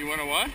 You want to what?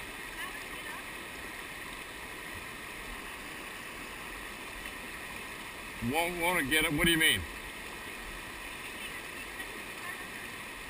Won't want to get it? What do you mean?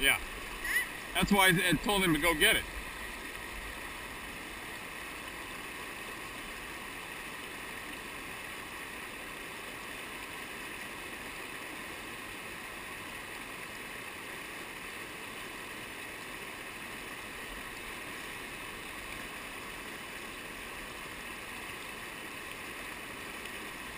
Yeah. That's why I told him to go get it.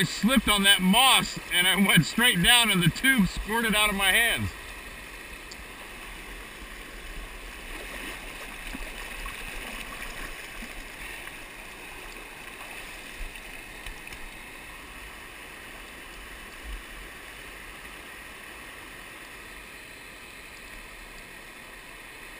I slipped on that moss and I went straight down and the tube squirted out of my hands.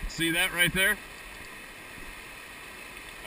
See that right there?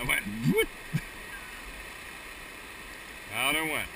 I went whoop. Out and went.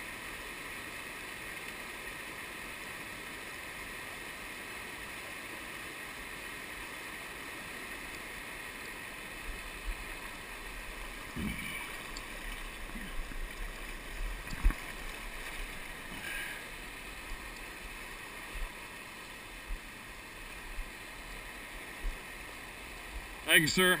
You, sir.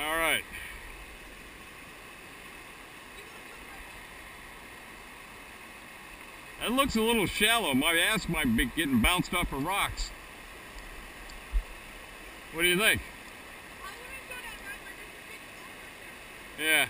All right. That looks a little shallow. My ass might be getting bounced off of rocks. What do you think? Yeah.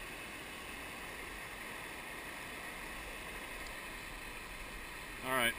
All right.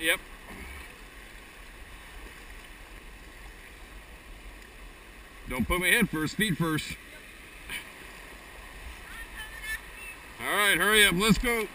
Yep. Don't put me head first, feet first. All right, hurry up, let's go.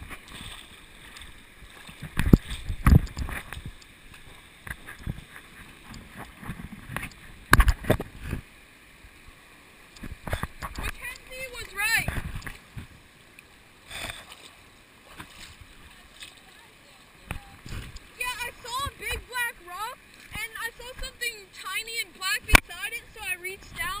shiny and black beside it, so I reached down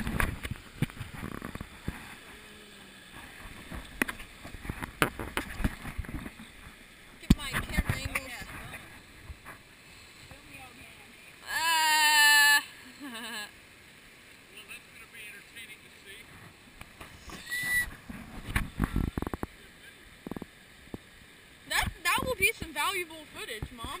valuable footage, Mom.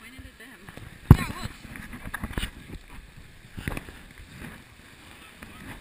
Pointed at them. Yeah, look.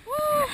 Woo!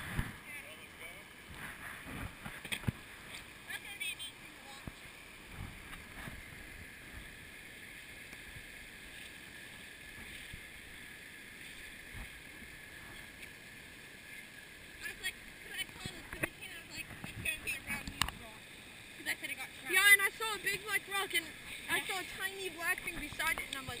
Yeah, and I saw a big black rock, and I saw a tiny black thing beside it, and I'm like,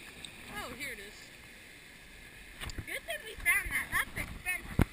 oh, here it is. Good thing we found that. That's expensive.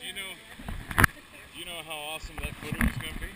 Do you know? Do you know how awesome that is going to be?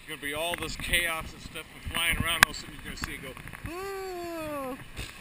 It's going to be all this chaos and stuff and flying around. All of a sudden, you're going to see it go. "Ooh."